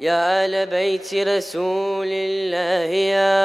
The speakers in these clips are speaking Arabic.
يا آل بيت رسول الله يا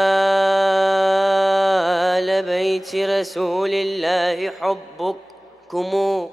آل بيت رسول الله حبكم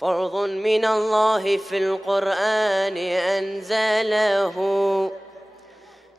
فرض من الله في القرآن أنزله.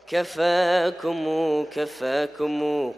كفاكم كفاكم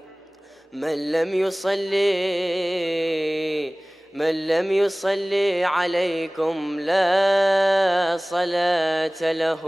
من لم يصلي. من لم يصلي عليكم لا صلاة له.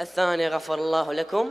الثاني غفر الله لكم.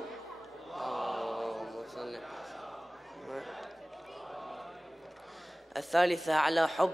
الثالثة على حب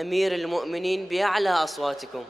أمير المؤمنين بأعلى أصواتكم.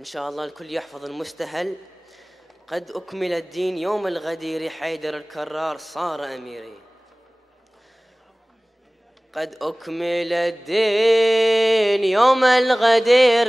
إن شاء الله الكل يحفظ المستهل. قد أكمل الدين يوم الغدير حيدر الكرار صار أميري. قد أكمل الدين يوم الغدير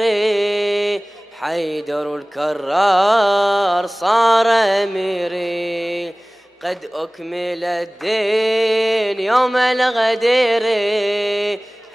حيدر الكرار صار أميري. قد أكمل الدين يوم الغدير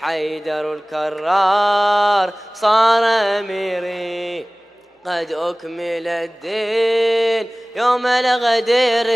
حيدر الكرار صار أميري. قد أكمل الدين يوم الغدير.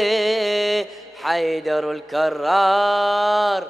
حيدر الكرار.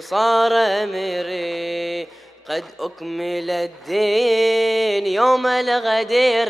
صار أميري. قد أكمل الدين يوم الغدير.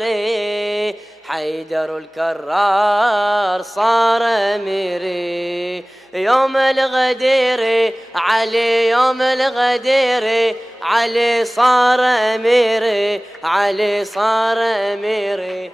حيدر الكرار صار أميري. يوم الغدير علي يوم الغدير علي صار أميري علي صار أميري.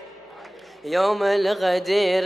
يوم الغدير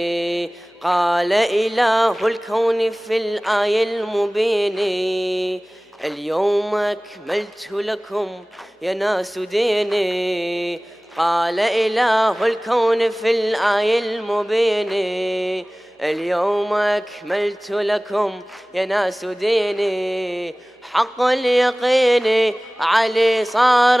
قال إله الكون في الآية المبينة اليوم أكملت لكم يا ناس ديني. قال إله الكون في الآية المبينة اليوم أكملت لكم يا ناس ديني. حق اليقين علي صار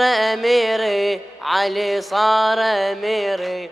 أميري علي صار أميري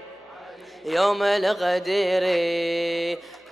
يوم الغدير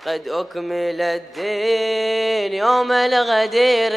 قد أكمل الدين يوم الغدير.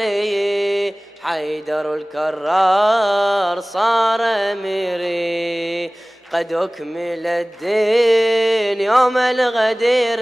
حيدر الكرار صار أميري قد أكمل الدين يوم الغدير.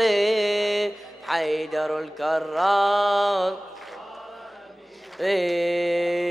حيدر الكرار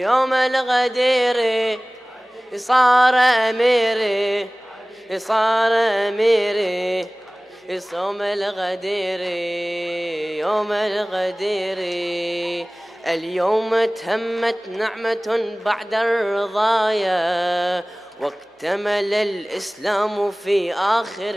يوم الغدير. صار أميري صار أميري يوم الغدير يوم الغدير. اليوم تمت نعمة بعد الرضايا واكتمل الإسلام في آخر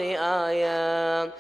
آية.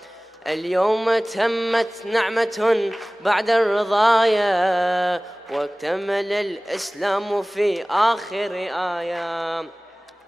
اليوم تمت نعمة بعد الرضايا واكتمل الإسلام في آخر آية.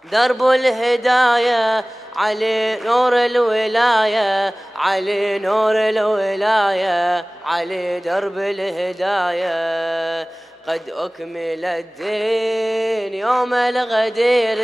درب الهداية علي نور الولاية علي نور الولاية علي درب الهداية. قد أكمل الدين يوم الغدير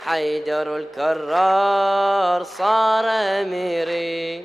حيدر الكرار صار أميري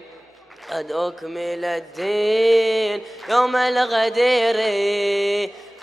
قد أكمل الدين يوم الغدير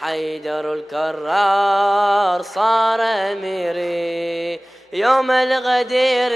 حيدر الكرار صار أميري. يوم الغدير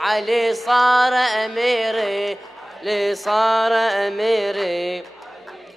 علي صار أميري. لي صار أميري.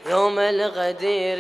يوم الغدير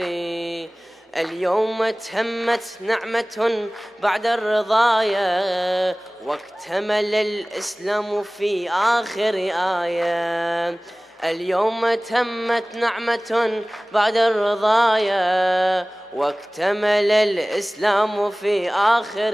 اليوم تهمت نعمة بعد الرضايا. واكتمل الإسلام في آخر آية. اليوم تمت نعمة بعد الرضايا واكتمل الإسلام في آخر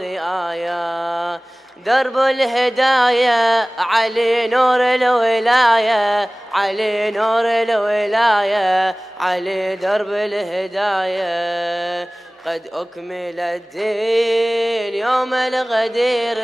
آية. درب الهداية علي نور الولاية علي نور الولاية علي درب الهداية قد أكمل الدين يوم الغدير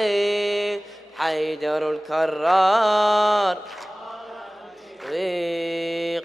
حيدر الكرار.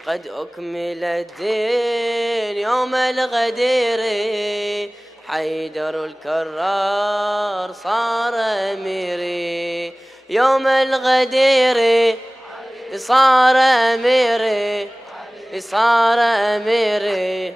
قد أكمل الدين يوم الغدير. حيدر الكرار صار أميري يوم الغدير صار أميري صار أميري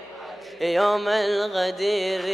يوم الغدير.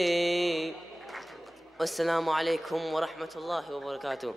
والسلام عليكم ورحمة الله وبركاته.